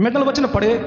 ਨਾਲ ਵਚਨ ਪੜ੍ਹੇ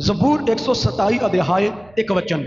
ਜ਼ਬੂਰ 127 ਅਧਿਆਇ ਇੱਕ ਵਚਨ।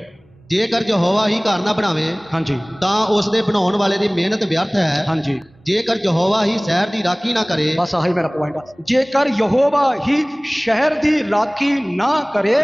ਜੇਕਰ ਯਹੋਵਾ ਹੀ ਘਰ ਨਾ ਬਣਾਵੇ ਹਾਂਜੀ। ਤਾਂ ਉਸ ਦੇ ਬਣਾਉਣ ਵਾਲੇ ਦੀ ਮਿਹਨਤ ਵਿਅਰਥ ਹੈ। ਹਾਂਜੀ। ਜੇਕਰ ਯਹੋਵਾ ਹੀ ਸ਼ਹਿਰ ਦੀ ਰਾਖੀ ਨਾ ਕਰੇ ਬਸ ਆਹੀ ਮੇਰਾ ਪੁਆਇੰਟ ਆ। ਜੇਕਰ ਯਹੋਵਾ ਹੀ ਸ਼ਹਿਰ ਦੀ ਰਾਖੀ ਨਾ ਕਰੇ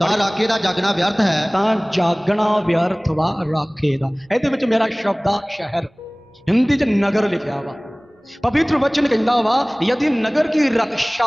ਤਾਂ ਰਾਖੇ ਦਾ ਜਾਗਣਾ ਵਿਅਰਥ ਹੈ। ਤਾਂ ਜਾਗਣਾ ਵਿਅਰਥ ਵਾ ਰਾਖੇ ਦਾ। ਇਹਦੇ ਵਿੱਚ ਮੇਰਾ ਸ਼ਬਦ ਆ ਸ਼ਹਿਰ। ਹਿੰਦੀ 'ਚ ਨਗਰ ਲਿਖਿਆ ਵਾ। ਪਵਿੱਤਰ ਵਚਨ ਕਹਿੰਦਾ ਵਾ ਯਦि नगर की रक्षा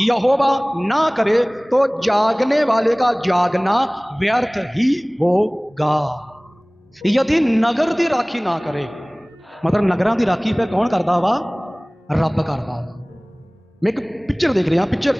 यहोवा ना करे तो जागने वाले का जागना व्यर्थ ही होगा यदि नगर ਦੀ ਰਾਖੀ ਨਾ ਕਰੇ ਮਤਲਬ ਨਗਰਾਂ ਦੀ ਰਾਖੀ ਫਿਰ ਕੌਣ ਕਰਦਾ ਵਾ ਰੱਬ ਕਰਦਾ ਵਾ ਮੈਂ ਇੱਕ ਪਿਕਚਰ ਦੇਖ ਰਿਹਾ ਪਿਕਚਰ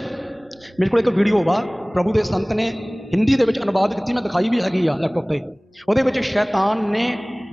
ਮੇਰੇ ਕੋਲ ਇੱਕ ਵੀਡੀਓ ਵਾ ਪ੍ਰਭੂ ਦੇ ਸੰਤ ਨੇ ਹਿੰਦੀ ਦੇ ਵਿੱਚ ਅਨੁਵਾਦ ਕੀਤੀ ਮੈਂ ਦਿਖਾਈ ਵੀ ਹੈਗੀ ਆ ਲੈਪਟਾਪ ਤੇ ਉਹਦੇ ਵਿੱਚ ਸ਼ੈਤਾਨ ਨੇ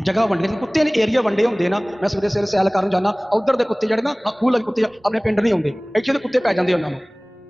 ਜਗ੍ਹਾ ਵੰਡੀ ਸੀ। ਕੁੱਤੇ ਨੇ ਏਰੀਆ ਵੰਡੇ ਹੁੰਦੇ ਨਾ ਮੈਂ ਸਵੇਰੇ ਸਵੇਰੇ ਸੈਲ ਕਰਨ ਜਾਂਦਾ ਉਧਰ ਦੇ ਕੁੱਤੇ ਜਿਹੜੇ ਨਾ ਆਹ ਖੂਹ ਲੱਗੇ ਕੁੱਤੇ ਆ, ਆਪਣੇ ਪਿੰਡ ਨਹੀਂ ਆਉਂਦੇ। ਇੱਥੇ ਦੇ ਕੁੱਤੇ ਪੈ ਜਾਂਦੇ ਉਹਨਾਂ ਨੂੰ।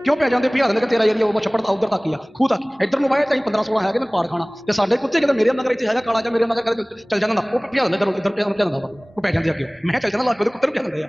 ਕਿਉਂ ਪੈ ਜਾਂਦੇ? ਭਜਾ ਦਿੰਦੇ ਕਿ ਤੇਰਾ ਏਰੀਆ ਉਹ ਛੱਪੜ ਦਾ ਉਧਰ ਤੱਕ ਹੀ ਆ ਖੂਹ ਤੱਕ ਇੱਧਰ ਨੂੰ ਵਾਏ ਤਾਂ 15 16 ਹੈਗੇ ਨੇ ਪਾਰ ਖਾਣਾ। ਤੇ ਸਾਡੇ ਕੁੱਤੇ ਕਿਤੇ ਮੇਰੇ ਮਗਰ ਇੱਥੇ ਹੈਗਾ ਕਾਲਾ ਜਾਂ ਮੇਰੇ ਮਗਰ ਕਦੇ ਚੱਲ ਜਾਂਦਾ ਹੁੰਦਾ, ਉਹ ਭਜਾ ਦਿੰਦੇ ਇੱਧਰ ਇੱਧਰ ਭਜਾ ਦਿੰਦਾ ਵਾ ਉਹ ਪੈ ਜਾਂਦੇ ਅੱਗੇ। ਮੈਂ ਚੱਲ ਜਾਂਦਾ ਲੱਗ ਪਏ ਕੁੱਤੇ ਨੂੰ ਭਜਾ ਦਿੰਦੇ ਆ।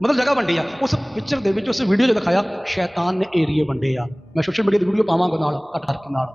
ਮਤਲਬ ਜਗ੍ਹਾ ਵੰਡੀ ਆ। ਉਸ ਪਿਕਚਰ ਦੇ ਵਿੱਚ ਉਸ ਵੀਡੀਓ 'ਚ ਦਿਖਾਇਆ ਸ਼ੈਤਾਨ ਨੇ ਏਰੀਏ ਵੰਡੇ ਆ। ਮੈਂ ਸੋਸ਼ਲ ਮੀਡੀਆ ਦੀ ਵੀਡੀਓ ਪਾਵਾਂਗਾ ਨਾਲ ਕੱਟ ਕਰਕੇ ਨਾਲ।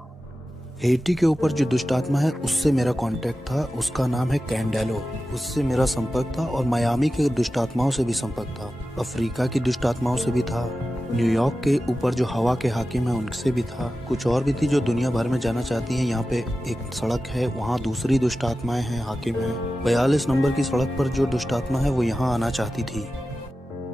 हेटी के ऊपर जो दुष्ट आत्मा है, उससे मेरा कांटेक्ट था। उसका नाम है कैंडेलो। उससे मेरा संपर्क था और मायामी के दुष्ट आत्माओं से भी संपर्क था। अफ्रीका की दुष्ट आत्माओं से भी था। न्यूयॉर्क के ऊपर जो हवा के हाकिम है, उनसे भी था। कुछ और भी थी जो दुनिया भर में जाना चाहती हैं। यहाँ पे एक सड़क है, वहाँ दूसरी दुष्ट आत्माएँ हैं, हाकिम हैं। बयालीस नंबर की सड़क पर जो दुष्ट आत्मा है, वो यहाँ आना चाहती थी।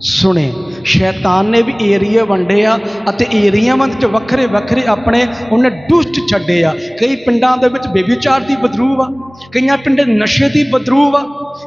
ਸੁਣੇ। ਸ਼ੈਤਾਨ ਨੇ ਵੀ ਏਰੀਏ ਵੰਡੇ ਆ ਅਤੇ ਏਰੀਆਵਾਂ ਵਿੱਚ ਵੱਖਰੇ ਵੱਖਰੇ ਆਪਣੇ ਉਹਨੇ ਦੁਸ਼ਟ ਛੱਡੇ ਆ ਕਈ ਪਿੰਡਾਂ ਦੇ ਵਿੱਚ ਬੇਬੀਚਾਰ ਦੀ ਬਦਰੂ ਆ, ਕਈਆਂ ਪਿੰਡ ਨਸ਼ੇ ਦੀ ਬਦਰੂ ਆ,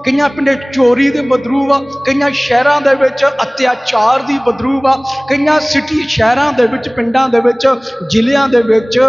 ਕਈਆਂ ਪਿੰਡ ਚੋਰੀ ਦੇ ਬਦਰੂ ਆ, ਕਈਆਂ ਸ਼ਹਿਰਾਂ ਦੇ ਵਿੱਚ ਅਤਿਆਚਾਰ ਦੀ ਬਦਰੂ ਆ, ਕਈਆਂ ਸਿਟੀ ਸ਼ਹਿਰਾਂ ਦੇ ਵਿੱਚ, ਪਿੰਡਾਂ ਦੇ ਵਿੱਚ, ਜ਼ਿਲ੍ਹਿਆਂ ਦੇ ਵਿੱਚ,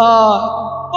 ਆ,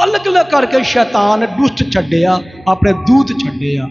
ਅਲੱਗ-ਅਲੱਗ ਕਰਕੇ ਸ਼ੈਤਾਨ ਨੇ ਦੁਸ਼ਟ ਛੱਡੇ ਆ ਆਪਣੇ ਦੂਤ ਛੱਡੇ ਆ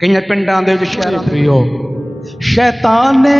ਕਈਆਂ ਪਿੰਡਾਂ ਦੇ ਵਿੱਚ, ਸ਼ਹਿਰਾਂ ਪ੍ਰਿਓ ਸ਼ੈਤਾਨ ਨੇ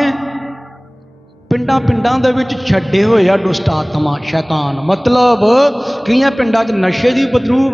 ਪਿੰਡਾਂ ਪਿੰਡਾਂ ਦੇ ਵਿੱਚ ਛੱਡੇ ਹੋਏ ਆ ਦੁਸ਼ਟ ਆਤਮਾ। ਸ਼ੈਤਾਨ ਮਤਲਬ ਕਈਆਂ ਪਿੰਡਾਂ 'ਚ ਨਸ਼ੇ ਦੀ ਬਦਰੂ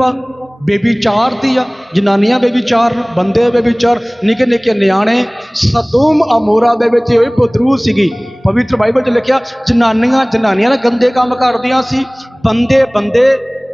ਬੇਬੀ ਚਾਰ ਦੀ ਆ, ਜਨਾਨੀਆਂ ਬੇਬੀ ਚਾਰ ਬੰਦੇ ਬੇਬੀ ਚਾਰ ਨਿੱਕੇ ਨਿੱਕੇ ਨਿਆਣੇ ਸਦੂਮ ਅਮੋਰਾ ਦੇ ਵਿੱਚ ਇਹ ਬਦਰੂ ਸੀਗੀ। ਪਵਿੱਤਰ ਬਾਈਬਲ 'ਚ ਲਿਖਿਆ, ਜਨਾਨੀਆਂ ਜਨਾਨੀਆਂ ਨਾਲ ਗੰਦੇ ਕੰਮ ਕਰਦੀਆਂ ਸੀ, ਬੰਦੇ ਬੰਦੇ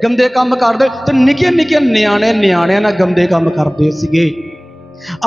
ਗੰਦੇ ਕੰਮ ਕਰਦੇ ਤੇ ਨਿੱਕੇ ਨਿੱਕੇ ਨਿਆਣੇ ਨਿਆਣਿਆਂ ਨਾਲ ਗੰਦੇ ਕੰਮ ਕਰਦੇ ਸੀਗੇ।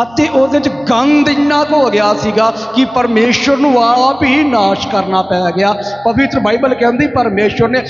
ਅਤੇ ਉਹਦੇ ਚ ਗੰਦ ਇੰਨਾ ਹੋ ਗਿਆ ਸੀਗਾ ਕਿ ਪਰਮੇਸ਼ਵਰ ਨੂੰ ਆਪ ਹੀ ਨਾਸ਼ ਕਰਨਾ ਪੈ ਗਿਆ। ਪਵਿੱਤਰ ਬਾਈਬਲ ਕਹਿੰਦੀ, ਪਰਮੇਸ਼ਵਰ ਨੇ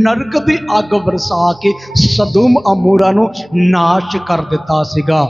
ਨਰਕ ਦੀ ਅੱਗ ਵਰਸਾ ਕੇ ਸਦੂਮ ਅਮੂਰਾ ਨੂੰ ਨਾਸ਼ ਕਰ ਦਿੱਤਾ ਸੀਗਾ।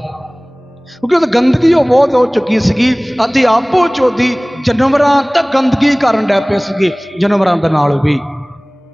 ਕਿਉਂਕਿ ਉਹ ਗੰਦਗੀ ਉਹ ਬਹੁਤ ਹੋ ਚੁੱਕੀ ਸੀਗੀ ਅਤੇ ਆਪੋ ਚੋਦੀ ਜਾਨਵਰਾਂ ਤੱਕ ਗੰਦਗੀ ਕਰਨ ਡੈ ਪਏ ਸੀਗੇ ਜਾਨਵਰਾਂ ਦੇ ਨਾਲ ਵੀ।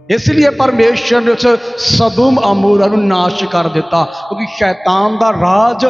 ਇਸ ਲਈ ਪਰਮੇਸ਼ਰ ਨੇ ਉਸ ਸਦੂਮ ਅਮੂਰਾ ਨੂੰ ਨਾਸ਼ ਕਰ ਦਿੱਤਾ, ਕਿਉਂਕਿ ਸ਼ੈਤਾਨ ਦਾ ਰਾਜ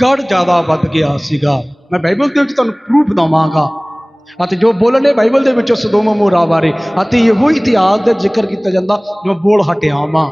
ਗੜ ਜ਼ਿਆਦਾ ਵੱਧ ਗਿਆ ਸੀਗਾ। ਮੈਂ ਬਾਈਬਲ ਦੇ ਵਿੱਚ ਤੁਹਾਨੂੰ ਪ੍ਰੂਫ ਦਵਾਂਗਾ। ਅਤੇ ਜੋ ਬੋਲਣੇ ਬਾਈਬਲ ਦੇ ਵਿੱਚੋਂ ਸਦੋਮ ਮੋਰਾ ਬਾਰੇ ਅਤੇ ਇਹੋ ਇਤਿਹਾਸ ਦਾ ਜ਼ਿਕਰ ਕੀਤਾ ਜਾਂਦਾ ਜੋ ਬੋਲ ਹਟਿਆਵਾਂ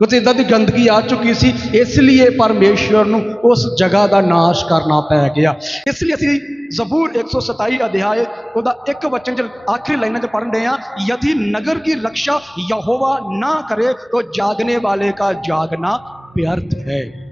ਕਿਉਂਕਿ ਇਦਾਂ ਦੀ ਗੰਦਗੀ ਆ ਚੁੱਕੀ ਸੀ, ਇਸ ਲਈ ਪਰਮੇਸ਼ਵਰ ਨੂੰ ਉਸ ਜਗ੍ਹਾ ਦਾ ਨਾਸ਼ ਕਰਨਾ ਪੈ ਗਿਆ। ਇਸ ਲਈ ਅਸੀਂ ਜ਼ਬੂਰ 127 ਅਧਿਆਇ ਉਹਦਾ ਇੱਕ ਵਚਨ ਚ ਆਖਰੀ ਲਾਈਨਾਂ ਚ ਪੜ੍ਹਨ ਦੇ ਆ, ਯਦੀ ਨਗਰ ਕੀ ਰਕਸ਼ਾ ਯਹੋਵਾ ਨਾ ਕਰੇ, ਤਾਂ ਜਾਗਨੇ ਵਾਲੇ ਕਾ ਜਾਗਣਾ ਵਿਅਰਥ ਹੈ।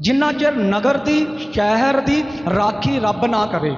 ਜਿੰਨਾ ਚਿਰ ਨਗਰ ਦੀ, ਸ਼ਹਿਰ ਦੀ ਰਾਖੀ ਰੱਬ ਨਾ ਕਰੇ,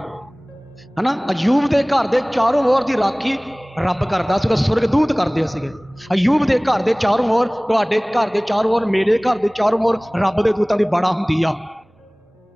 ਹਨਾ? ਅਯੂਬ ਦੇ ਘਰ ਦੇ ਚਾਰੋਂ ਓਰ ਦੀ ਰਾਖੀ ਰੱਬ ਕਰਦਾ ਸੀਗਾ ਸੁਰਗ ਦੂਤ ਕਰਦੇ ਸੀਗੇ। ਅਯੂਬ ਦੇ ਘਰ ਦੇ ਚਾਰੋਂ ਓਰ ਤੁਹਾਡੇ ਘਰ ਦੇ ਚਾਰੋਂ ਓਰ ਮੇਰੇ ਘਰ ਦੇ ਚਾਰੋਂ ਓਰ ਰੱਬ ਦੇ ਦੂਤਾਂ ਦੀ ਬਾੜਾ ਹੁੰਦੀ ਆ।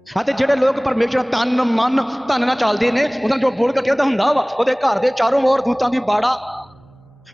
ਅਤੇ ਜਿਹੜੇ ਲੋਕ ਪਰਮੇਸ਼ਰ ਤਨ, ਮਨ, ਧਨ ਨਾਲ ਚੱਲਦੇ ਨੇ, ਉਹਨਾਂ ਜੋ ਬੋਲ ਘਟਿਆ ਤਾਂ ਹੁੰਦਾ ਵਾ, ਉਹਦੇ ਘਰ ਦੇ ਚਾਰੋਂ ਓਰ ਦੂਤਾਂ ਦੀ ਬਾੜਾ,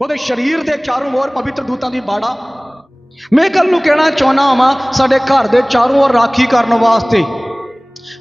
ਉਹਦੇ ਸਰੀਰ ਦੇ ਚਾਰੋਂ ਓਰ ਪਵਿੱਤਰ ਦੂਤਾਂ ਦੀ ਬਾੜਾ ਮੈਂ ਕੱਲ ਨੂੰ ਕਹਿਣਾ ਚਾਹਣਾ ਹਾਂ ਸਾਡੇ ਘਰ ਦੇ ਚਾਰੋਂ ਔਰ ਰਾਖੀ ਕਰਨ ਵਾਸਤੇ।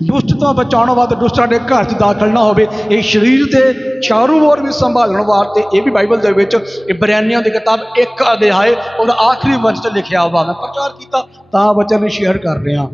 ਦੁਸ਼ਟ ਤੋਂ ਬਚਾਉਣ ਵਾਸਤੇ ਦੁਸ਼ਟ ਸਾਡੇ ਘਰ 'ਚ ਦਾਖਲ ਨਾ ਹੋਵੇ, ਇਹ ਸਰੀਰ ਤੇ ਚਾਰੋਂ ਔਰ ਵੀ ਸੰਭਾਲਣ ਵਾਸਤੇ, ਇਹ ਵੀ ਬਾਈਬਲ ਦੇ ਵਿੱਚ ਇਬਰਾਨੀਆਂ ਦੀ ਕਿਤਾਬ ਇੱਕ ਅਧਿਆਇ, ਉਹਦਾ ਆਖਰੀ ਵਚਨ ਤੇ ਲਿਖਿਆ ਹੋਇਆ ਮੈਂ ਪ੍ਰਚਾਰ ਕੀਤਾ, ਤਾਂ ਵਚਨ ਨੂੰ ਸ਼ੇਅਰ ਕਰ ਰਿਹਾ।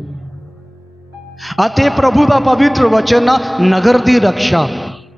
ਅਤੇ ਪ੍ਰਭੂ ਦਾ ਪਵਿੱਤਰ ਵਚਨ ਨਗਰ ਦੀ ਰੱਖਿਆ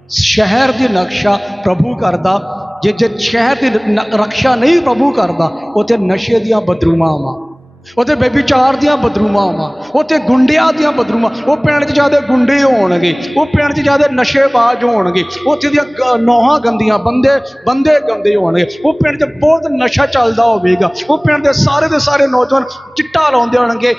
ਸ਼ਹਿਰ ਦੀ ਨਕਸ਼ਾ ਪ੍ਰਭੂ ਕਰਦਾ। ਜੇ ਜੇ ਸ਼ਹਿਰ ਦੀ ਨ- ਰੱਖਿਆ ਨਹੀਂ ਪ੍ਰਭੂ ਕਰਦਾ, ਉਥੇ ਨਸ਼ੇ ਦੀਆਂ ਬਦਰੂਮਾਂ ਆਵਾਂ ਉਥੇ ਬੇਬੀਚਾਰ ਦੀਆਂ ਬਦਰੂਮਾਂ ਆਵਾਂ ਉਥੇ ਗੁੰਡਿਆਂ ਦੀਆਂ ਬਦਰੂਮਾਂ, ਉਹ ਪਿੰਡ 'ਚ ਜ਼ਿਆਦਾ ਗੁੰਡੇ ਹੋਣਗੇ, ਉਹ ਪਿੰਡ 'ਚ ਜ਼ਿਆਦਾ ਨਸ਼ੇਬਾਜ਼ ਹੋਣਗੇ, ਉੱਥੇ ਦੀਆਂ ਗ- ਨੌਹਾਂ ਗੰਦੀਆਂ, ਬੰਦੇ ਬੰਦੇ ਗੰਦੇ ਹੋਣਗੇ, ਉਹ ਪਿੰਡ 'ਚ ਬਹੁਤ ਨਸ਼ਾ ਚੱਲਦਾ ਹੋਵੇਗਾ, ਉਹ ਪਿੰਡ ਦੇ ਸਾਰੇ ਦੇ ਸਾਰੇ ਨੌਜਵਾਨ ਚਿੱਟਾ ਲਾਉਂਦੇ ਹੋਣਗੇ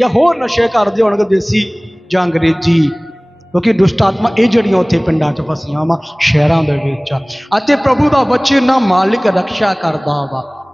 ਜਾਂ ਹੋਰ ਨਸ਼ੇ ਕਰਦੇ ਹੋਣਗੇ, ਦੇਸੀ ਜਾਂ ਅੰਗਰੇਜ਼ੀ ਕਿਉਂਕਿ ਦੁਸ਼ਟ ਆਤਮਾ ਇਹ ਜਿਹੜੀਆਂ ਉੱਥੇ ਪਿੰਡਾਂ 'ਚ ਫਸੀਆਂ ਵਾ ਸ਼ਹਿਰਾਂ ਦੇ ਵਿੱਚ ਆ। ਅਤੇ ਪ੍ਰਭੂ ਦਾ ਵਚਨ ਨਾ ਮਾਲਿਕ ਰੱਖਿਆ ਕਰਦਾ ਵਾ।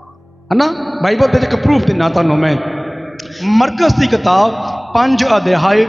ਹਨਾ? ਬਾਈਬਲ ਦੇ ਇੱਕ ਪ੍ਰੂਫ ਦਿਨਾ ਤੁਹਾਨੂੰ ਮੈਂ। ਮਰਕਸ ਦੀ ਕਿਤਾਬ 5 ਅਧਿਆਇ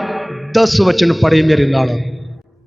10 ਵਚਨ ਪੜੇ ਮੇਰੇ ਨਾਲ।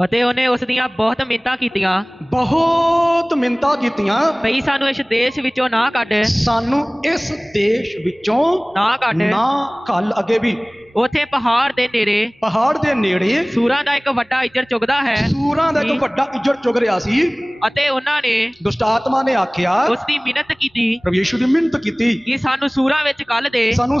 ਅਤੇ ਉਹਨੇ ਉਸ ਦੀਆਂ ਬਹੁਤ ਮਿੰਤਾਂ ਕੀਤੀਆਂ। ਬਹੁਤ ਮਿੰਤਾ ਕੀਤੀਆਂ। ਭਈ ਸਾਨੂੰ ਇਸ ਦੇਸ਼ ਵਿੱਚੋਂ ਨਾ ਕੱਢ। ਸਾਨੂੰ ਇਸ ਦੇਸ਼ ਵਿੱਚੋਂ ਨਾ ਕੱਢ। ਨਾ ਕੱਲ ਅੱਗੇ ਵੀ। ਉਥੇ ਪਹਾੜ ਦੇ ਨੇੜੇ ਪਹਾੜ ਦੇ ਨੇੜੇ ਸੂਰਾਂ ਦਾ ਇੱਕ ਵੱਡਾ ਇੱਜੜ ਚੁਗਦਾ ਹੈ। ਸੂਰਾਂ ਦਾ ਇੱਕ ਵੱਡਾ ਇੱਜੜ ਚੁਗ ਰਿਹਾ ਸੀ। ਅਤੇ ਉਹਨਾਂ ਨੇ ਦੁਸ਼ਟ ਆਤਮਾ ਨੇ ਆਖਿਆ ਉਸ ਦੀ ਮਿਹਨਤ ਕੀਤੀ। ਪ੍ਰਭੂ ਯੀਸ਼ੂ ਦੀ ਮਿਹਨਤ ਕੀਤੀ। ਕਿ ਸਾਨੂੰ ਸੂਰਾਂ ਵਿੱਚ ਕੱਲ ਦੇ। ਸਾਨੂੰ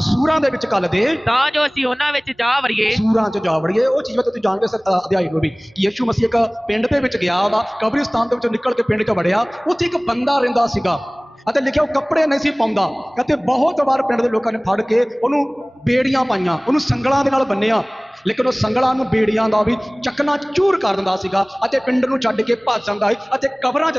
ਸੂਰਾਂ ਦੇ ਵਿੱਚ ਕੱਲ ਦੇ। ਤਾਂ ਜੋ ਅਸੀਂ ਉਹਨਾਂ ਵਿੱਚ ਜਾ ਵੜੀਏ। ਸੂਰਾਂ 'ਚ ਜਾ ਵੜੀਏ। ਉਹ ਚੀਜ਼ ਮੈਂ ਤੁਸੀਂ ਜਾਣਦੇ ਅ, ਅਧਿਆਇ ਨੂੰ ਵੀ ਕਿ ਯੀਸ਼ੂ ਮਸੀਹ ਇੱਕ ਪਿੰਡ ਦੇ ਵਿੱਚ ਗਿਆ ਵਾ ਕਬਰਿਸਤਾਨ ਦੇ ਵਿੱਚੋਂ ਨਿਕਲ ਕੇ ਪਿੰਡ 'ਚ ਵੜਿਆ। ਉੱਥੇ ਇੱਕ ਬੰਦਾ ਰਹਿੰਦਾ ਸੀਗਾ। ਅਤੇ ਲਿਖਿਆ ਉਹ ਕੱਪੜੇ ਨਹੀਂ ਸੀ ਪਾਉਂਦਾ। ਅਤੇ ਬਹੁਤ ਵਾਰ ਪਿੰਡ ਦੇ ਲੋਕਾਂ ਨੇ ਫੜ ਕੇ ਉਹਨੂੰ ਬੇੜੀਆਂ ਪਾਈਆਂ, ਉਹਨੂੰ ਸੰਗਲਾਂ ਦੇ ਨਾਲ ਬੰਨਿਆ। ਲੇਕਿਨ ਉਹ ਸੰਗਲਾਂ ਨੂੰ ਬੇੜੀਆਂ ਦਾ ਵੀ ਚੱਕਣਾ ਚੂਰ ਕਰ ਦਿੰਦਾ ਸੀਗਾ ਅਤੇ ਪਿੰਡ ਨੂੰ ਛੱਡ ਕੇ ਭੱਜ ਜਾਂਦਾ ਸੀ ਅਤੇ ਕਬਰਾਂ 'ਚ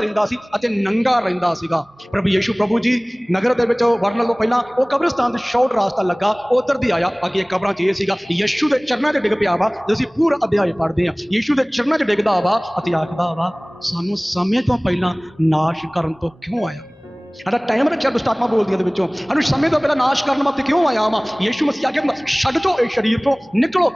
ਰਹਿੰਦਾ ਸੀ ਅਤੇ ਨੰਗਾ ਰਹਿੰਦਾ ਸੀਗਾ। ਪ੍ਰਭੂ ਯੀਸ਼ੂ ਪ੍ਰਭੂ ਜੀ, ਨਗਰ ਦੇ ਵਿੱਚ ਵੜਨ ਤੋਂ ਪਹਿਲਾਂ ਉਹ ਕਬਰਸਤਾਨ ਦੇ ਸ਼ਾਰਟ ਰਸਤਾ ਲੱਗਾ ਉਧਰ ਦੀ ਆਇਆ। ਅੱਗੇ ਕਬਰਾਂ 'ਚ ਇਹ ਸੀਗਾ, ਯੀਸ਼ੂ ਦੇ ਚਰਨਾਂ 'ਚ ਡਿੱਗ ਪਿਆ ਵਾ ਜਦੋਂ ਅਸੀਂ ਪੂਰਾ ਅਧਿਆਇ ਪੜ੍ਹਦੇ ਹਾਂ ਯੀਸ਼ੂ ਦੇ ਚਰਨਾਂ 'ਚ ਡਿੱਗਦਾ ਵਾ ਅਤੇ ਆਖਦਾ ਵਾ, ਸਾਨੂੰ ਸਮੇਂ ਤੋਂ ਪਹਿਲਾਂ ਨਾਸ਼ ਕਰਨ ਤੋਂ ਕਿਉਂ ਆਇਆ? ਸਾਡਾ ਟਾਈਮ ਰੱਖਿਆ ਦੁਸ਼ਟ ਆਤਮਾ ਬੋਲਦੀਆਂ ਦੇ ਵਿੱਚੋਂ ਸਾਨੂੰ ਸਮੇਂ ਤੋਂ ਪਹਿਲਾਂ ਨਾਸ਼ ਕਰਨ ਵਾਸਤੇ ਕਿਉਂ ਆਇਆ ਵਾ ਯੀਸ਼ੂ ਮਸੀਹ ਆਖਿਆ ਹੁੰਦਾ, ਛੱਡ ਦਿਓ ਇਹ ਸਰੀਰ ਤੋਂ ਨਿਕਲੋ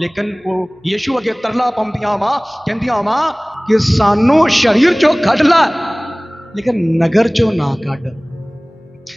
ਲੇਕਿਨ ਉਹ ਯੀਸ਼ੂ ਅੱਗੇ ਤਰਲਾ ਪਾਉਂਦੀਆਂ ਵਾ ਕਹਿੰਦੀਆਂ ਵਾ ਕਿ ਸਾਨੂੰ ਸਰੀਰ ਚੋਂ ਕੱਢ ਲੈ ਲੇਕਿਨ ਨਗਰ ਚੋਂ ਨਾ ਕੱਢ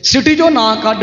सिटी जो ना कड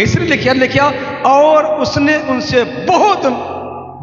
इसलिए लिखा लिखा और उसने उनसे बहुत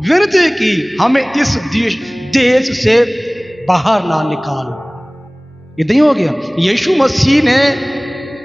विनती की हमें इस देश देश से बाहर ना निकाल ਇਦਾਂ ਹੀ ਹੋ ਗਿਆ। ਯੀਸ਼ੂ ਮਸੀਹ ਨੇ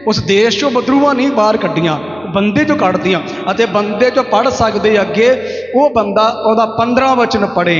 ਉਸ ਦੇਸ਼ ਚੋਂ ਬਦਰੂਆਂ ਨਹੀਂ ਬਾਹਰ ਕੱਢੀਆਂ ਬੰਦੇ ਚੋਂ ਕੱਢਦੀਆਂ ਅਤੇ ਬੰਦੇ ਚੋਂ ਪੜ ਸਕਦੇ ਅੱਗੇ ਉਹ ਬੰਦਾ ਉਹਦਾ 15 ਵਚਨ ਪੜੇ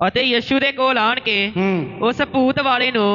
ਅਤੇ ਯਿਸੂ ਦੇ ਕੋਲ ਆਣ ਕੇ ਉਸ ਭੂਤ ਵਾਲੇ ਨੂੰ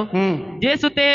ਜਿਸ ਉਤੇ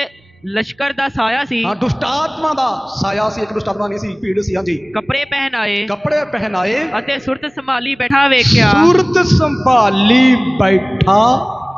ਲਸ਼ਕਰ ਦਾ ਸਾਇਆ ਸੀ ਹਾਂ ਦੁਸ਼ਟ ਆਤਮਾ ਦਾ ਸਾਇਆ ਸੀ ਇੱਕ ਦੁਸ਼ਟ ਆਤਮਾ ਨਹੀਂ ਸੀ ਪੀੜ ਸੀ ਹਾਂਜੀ। ਕੱਪੜੇ ਪਹਿਨਾਏ ਕੱਪੜੇ ਪਹਿਨਾਏ ਅਤੇ ਸੁਰਤ ਸੰਭਾਲੀ ਬੈਠਾ ਵੇਖਿਆ। ਸੁਰਤ ਸੰਭਾਲੀ ਬੈਠਾ।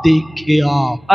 ਦੇਖਿਆ।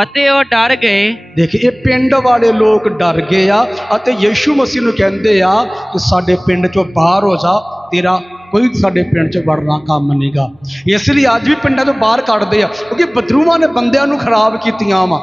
ਅਤੇ ਉਹ ਡਰ ਗਏ। ਦੇਖ ਇਹ ਪਿੰਡ ਵਾਲੇ ਲੋਕ ਡਰ ਗਏ ਆ ਅਤੇ ਯੀਸ਼ੂ ਮਸੀਹ ਨੂੰ ਕਹਿੰਦੇ ਆ ਕਿ ਸਾਡੇ ਪਿੰਡ ਚੋਂ ਬਾਹਰ ਹੋ ਜਾ ਤੇਰਾ ਕੋਈ ਸਾਡੇ ਪਿੰਡ 'ਚ ਵੜਨਾ ਕੰਮ ਨਹੀਂਗਾ ਇਸ ਲਈ ਅੱਜ ਵੀ ਪਿੰਡਾਂ ਤੋਂ ਬਾਹਰ ਕੱਢਦੇ ਆ ਕਿਉਂਕਿ ਬਦਰੂਆਂ ਨੇ ਬੰਦਿਆਂ ਨੂੰ ਖਰਾਬ ਕੀਤੀਆਂ ਵਾ।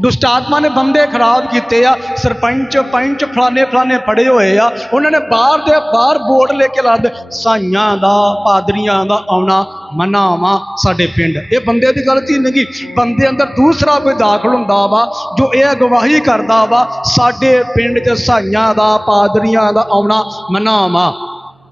ਦੁਸ਼ਟ ਆਤਮਾ ਨੇ ਬੰਦੇ ਖਰਾਬ ਕੀਤੇ ਆ ਸਰਪੰਚ ਪੰਚ ਫਲਾਣੇ ਫਲਾਣੇ ਪੜੇ ਹੋਏ ਆ ਉਹਨਾਂ ਨੇ ਬਾਹਰ ਦੇ ਬਾਹਰ ਬੋਰਡ ਲੈ ਕੇ ਲਾ ਦੇ ਸਾਈਆਂ ਦਾ ਪਾਦਰੀਆਂ ਦਾ ਆਉਣਾ ਮਨਾਵਾ ਸਾਡੇ ਪਿੰਡ। ਇਹ ਬੰਦੇ ਦੀ ਗਲਤੀ ਨਹੀਂ ਬੰਦੇ ਅੰਦਰ ਦੂਸਰਾ ਕੋਈ ਦਾਖਲ ਹੁੰਦਾ ਵਾ, ਜੋ ਇਹ ਗਵਾਹੀ ਕਰਦਾ ਵਾ, ਸਾਡੇ ਪਿੰਡ 'ਚ ਸਾਈਆਂ ਦਾ, ਪਾਦਰੀਆਂ ਦਾ ਆਉਣਾ ਮਨਾਵਾ।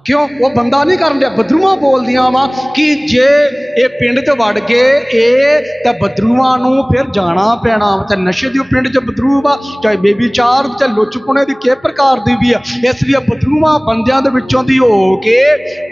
ਕਿਉਂ? ਉਹ ਬੰਦਾ ਨਹੀਂ ਕਰਨ ਡਿਆ। ਬਦਰੂਆਂ ਬੋਲਦੀਆਂ ਵਾ ਕਿ ਜੇ ਇਹ ਪਿੰਡ 'ਚ ਵੜ ਗਏ ਇਹ, ਤਾਂ ਬਦਰੂਆਂ ਨੂੰ ਫਿਰ ਜਾਣਾ ਪੈਣਾ ਵਾ। ਤੇ ਨਸ਼ੇ ਦੀ ਉਹ ਪਿੰਡ 'ਚ ਬਦਰੂ ਵਾ, ਚਾਹੇ ਬੇਬੀ ਚਾਰ ਚਾਹੇ ਲੁੱਚਪੁਣੇ ਦੀ ਕਿਹ ਪ੍ਰਕਾਰ ਦੀ ਵੀ ਆ। ਇਸ ਲਈ ਬਦਰੂਆਂ ਬੰਦਿਆਂ ਦੇ ਵਿੱਚੋਂ ਦੀ ਹੋ ਕੇ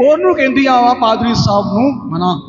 ਉਹਨੂੰ ਕਹਿੰਦੀਆਂ ਵਾ, ਪਾਦਰੀ ਸਾਹਿਬ ਨੂੰ ਮਨਾ।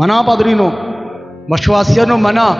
ਮਨਾ ਪਾਦਰੀ ਨੂੰ। ਵਿਸ਼ਵਾਸੀਆਂ ਨੂੰ ਮਨਾ।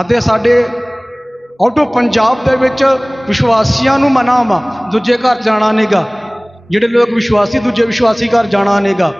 ਅਤੇ ਸਾਡੇ ਆਊਟ ਆਫ ਪੰਜਾਬ ਦੇ ਵਿੱਚ ਵਿਸ਼ਵਾਸੀਆਂ ਨੂੰ ਮਨਾ ਵਾ। ਦੂਜੇ ਘਰ ਜਾਣਾ ਨਹੀਂਗਾ ਜਿਹੜੇ ਲੋਕ ਵਿਸ਼ਵਾਸੀ ਦੂਜੇ ਵਿਸ਼ਵਾਸੀ ਘਰ ਜਾਣਾ ਨਹੀਂਗਾ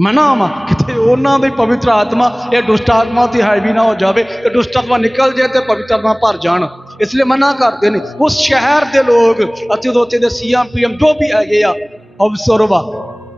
ਮਨਾ ਵਾ ਕਿਤੇ ਉਹਨਾਂ ਦੀ ਪਵਿੱਤਰ ਆਤਮਾ ਇਹ ਦੁਸ਼ਟ ਆਤਮਾ ਤੇ ਹਾਵੀ ਨਾ ਹੋ ਜਾਵੇ, ਤੇ ਦੁਸ਼ਟ ਆਤਮਾ ਨਿਕਲ ਜਾਏ ਤੇ ਪਵਿੱਤਰ ਆਤਮਾ ਭਰ ਜਾਣ। ਇਸ ਲਈ ਮਨਾ ਕਰਦੇ ਨੇ। ਉਸ ਸ਼ਹਿਰ ਦੇ ਲੋਕ ਅਤੇ ਉਹਦੇ ਉੱਤੇ ਦੇ ਸੀਐਮ, ਪੀਐਮ ਜੋ ਵੀ ਹੈਗੇ ਆ ਅਫਸਰ ਵਾ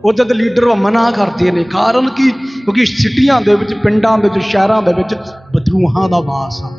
ਉਹਦੇ ਦੇ ਲੀਡਰ ਵਾ ਮਨਾ ਕਰਦੇ ਨੇ। ਕਾਰਨ ਕੀ? ਕਿਉਂਕਿ ਸਿਟੀਆਂ ਦੇ ਵਿੱਚ, ਪਿੰਡਾਂ ਦੇ ਵਿੱਚ, ਸ਼ਹਿਰਾਂ ਦੇ ਵਿੱਚ ਬਦਰੂਹਾਂ ਦਾ ਵਾਸ ਆ।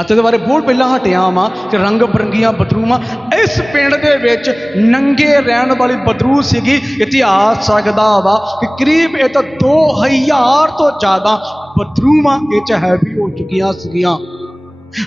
ਅਤੇ ਦੇ ਬਾਰੇ ਬਹੁਤ ਪਹਿਲਾਂ ਹਟਿਆ ਵਾਂ ਕਿ ਰੰਗ ਬਰੰਗੀਆਂ ਬਦਰੂਆਂ ਇਸ ਪਿੰਡ ਦੇ ਵਿੱਚ ਨੰਗੇ ਰਹਿਣ ਵਾਲੀ ਬਦਰੂ ਸੀਗੀ ਇਤਿਹਾਸ ਸਕਦਾ ਵਾ ਕਿ ਕਰੀਬ ਇਹ ਤਾਂ 2000 ਤੋਂ ਜ਼ਿਆਦਾ ਬਦਰੂਆਂ ਇਹ ਚ ਹੈਵੀ ਹੋ ਚੁੱਕੀਆਂ ਸੀਗੀਆਂ।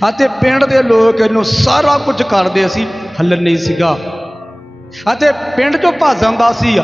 ਅਤੇ ਪਿੰਡ ਦੇ ਲੋਕ ਇਹਨੂੰ ਸਾਰਾ ਕੁਝ ਕਰਦੇ ਸੀ ਹੱਲ ਨਹੀਂ ਸੀਗਾ। ਅਤੇ ਪਿੰਡ ਚੋਂ ਭੱਜ ਜਾਂਦਾ ਸੀ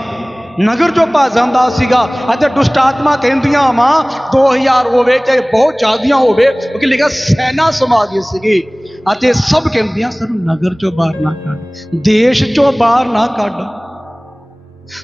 ਨਗਰ ਚੋਂ ਭੱਜ ਜਾਂਦਾ ਸੀਗਾ ਅਤੇ ਦੁਸ਼ਟ ਆਤਮਾ ਕਹਿੰਦੀਆਂ ਵਾ 2000 ਹੋਵੇ ਚਾਹੇ ਬਹੁਤ ਜ਼ਿਆਦੀਆਂ ਹੋਵੇ ਕਿਉਂਕਿ ਲਿਖਿਆ ਸੈਨਾ ਸਮਾ ਗਈ ਸੀਗੀ। ਅਤੇ ਸਭ ਕਹਿੰਦੀਆਂ ਸਾਨੂੰ ਨਗਰ ਚੋਂ ਬਾਹਰ ਨਾ ਕੱਢ, ਦੇਸ਼ ਚੋਂ ਬਾਹਰ ਨਾ ਕੱਢ।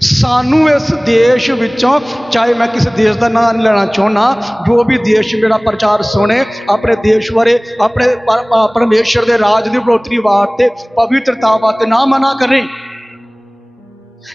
ਸਾਨੂੰ ਇਸ ਦੇਸ਼ ਵਿੱਚੋਂ ਚਾਹੇ ਮੈਂ ਕਿਸੇ ਦੇਸ਼ ਦਾ ਨਾਮ ਨਹੀਂ ਲੈਣਾ ਚਾਹੁੰਦਾ, ਜੋ ਵੀ ਦੇਸ਼ ਮੇਰਾ ਪ੍ਰਚਾਰ ਸੁਣੇ, ਆਪਣੇ ਦੇਸ਼ ਬਾਰੇ, ਆਪਣੇ ਪਰ- ਪਰਮੇਸ਼ਰ ਦੇ ਰਾਜ ਦੀ ਬੜੋਤਰੀ ਵਾਸਤੇ, ਪਵਿੱਤਰਤਾ ਵਾਸਤੇ ਨਾ ਮਨਾ ਕਰੇ।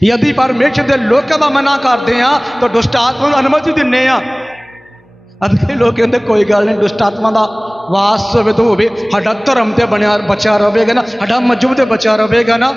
ਯਦੀ ਪਰਮੇਸ਼ਰ ਦੇ ਲੋਕਾਂ ਦਾ ਮਨਾ ਕਰਦੇ ਆ ਤਾਂ ਦੁਸ਼ਟ ਆਤਮਾ ਨੂੰ ਅਨੁਮਤੀ ਦਿੰਨੇ ਆ ਅਦਕੇ ਲੋਕ ਕਹਿੰਦੇ ਕੋਈ ਗੱਲ ਨਹੀਂ ਦੁਸ਼ਟ ਆਤਮਾ ਦਾ ਵਾਸ ਹੋਵੇ ਹੋਵੇ ਸਾਡਾ ਧਰਮ ਤੇ ਬਣਿਆ ਬਚਿਆ ਰਹੇਗਾ ਨਾ ਸਾਡਾ ਮਜਹਬ ਤੇ ਬਚਿਆ ਰਹੇਗਾ ਨਾ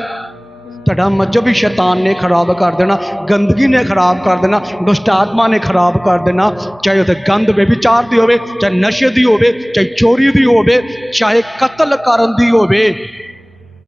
ਤੁਹਾਡਾ ਮਜ਼ਹਬ ਵੀ ਸ਼ੈਤਾਨ ਨੇ ਖਰਾਬ ਕਰ ਦੇਣਾ ਗੰਦਗੀ ਨੇ ਖਰਾਬ ਕਰ ਦੇਣਾ ਦੁਸ਼ਟ ਆਤਮਾ ਨੇ ਖਰਾਬ ਕਰ ਦੇਣਾ ਚਾਹੇ ਉਹ ਗੰਦ ਬੇਵਿਚਾਰ ਦੀ ਹੋਵੇ ਚਾਹੇ ਨਸ਼ੇ ਦੀ ਹੋਵੇ ਚਾਹੇ ਚੋਰੀ ਦੀ ਹੋਵੇ ਚਾਹੇ ਕਤਲ ਕਰਨ ਦੀ ਹੋਵੇ